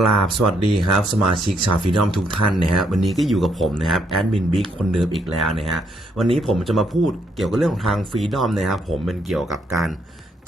กราบสวัสดีครับ สมาชิกชาวฟีดอมทุกท่านนะฮะวันนี้ก็อยู่กับผมนะครับแอดมินบิ๊กคนเดิมอีกแล้วนะฮะวันนี้ผมจะมาพูดเกี่ยวกับเรื่องของทางฟรีดอมนะครับผมเป็นเกี่ยวกับการ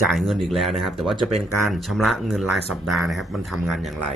จ่ายเงินอีกแล้วนะครับ แต่ว่าจะเป็นการชำระเงินรายสัปดาห์นะครับ มันทำงานอย่างไร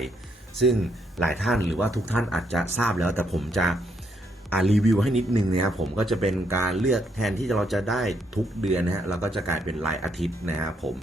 ซึ่งหลายท่านหรือว่าทุกท่านอาจจะทราบแล้ว แต่ผมจะรีวิวให้นิดนึงนะครับผมก็จะเป็นการเลือกแทนที่เราจะได้ทุกเดือนนะฮะเราก็จะกลายเป็นรายอาทิตย์นะครับผม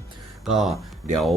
ก็เดี๋ยว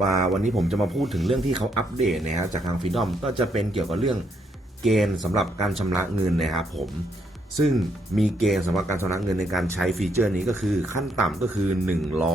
มาวันนี้ผมจะมาพูดถึงเรื่องที่เขาอัปเดตนะครับจากทางฟีดอมก็จะเป็นเกี่ยวกับเรื่องเกณฑ์สำหรับการชำระเงินนะครับผมซึ่งมีเกณฑ์สำหรับการชำระเงินในการใช้ฟีเจอร์นี้ก็คือขั้นต่ำก็คือ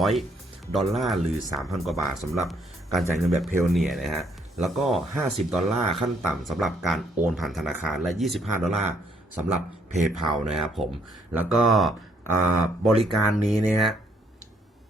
100 ดอลลาร์หรือ 3,000 กว่าบาทสำหรับการจ่ายเงินแบบเพลเนียนะฮะแล้วก็ 50 ดอลลาร์ขั้นต่ำสำหรับการโอนผ่านธนาคาร และ 25 ดอลลาร์สำหรับ PayPal นะครับผม แล้วก็บริการนี้เนี่ยฮะ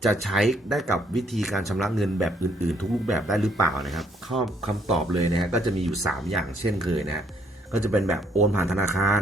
จะใช้ได้กับวิธีการชำระเงินแบบอื่นๆ ทุกรูปแบบได้หรือเปล่านะครับข้อคำตอบเลยนะฮะก็จะมีอยู่ 3 อย่างเช่นเคยนะฮะก็จะเป็นแบบโอนผ่านธนาคาร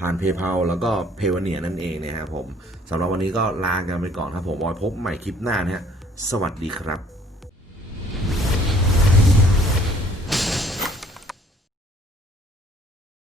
ผ่าน PayPal แล้วก็ p a y o n e e r นั่นเองนะครับผมสำหรับวันนี้ก็ลากันไปก่อนครับผมบอยพบใหม่คลิปหน้านะฮะสวัสดีครับ